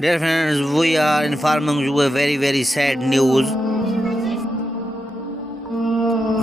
Dear friends, we are informing you a very very sad news.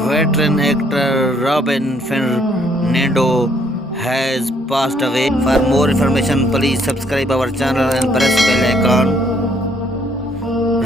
Veteran actor Robin Fernando has passed away. For more information, please subscribe our channel and press bell icon.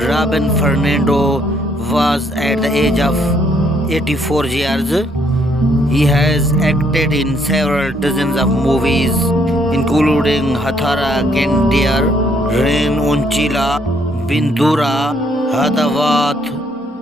Robin Fernando was at the age of 84 years. He has acted in several dozens of movies, including Hathara Kendare, Hadawat,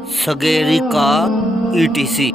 Sagerika, etc.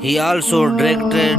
He also directed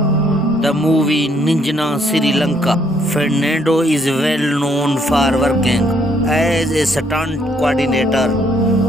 the movie Ninjana Sri Lanka. Fernando is well known for working as a stunt coordinator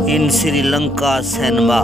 in Sri Lanka cinema.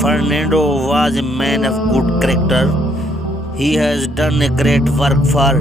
Fernando was a man of good character. He has done a great work for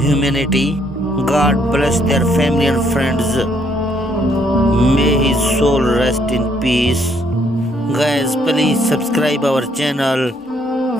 humanity. God bless their family and friends. May his soul rest in peace. Guys, please subscribe our channel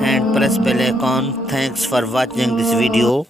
and press bell icon. Thanks for watching this video.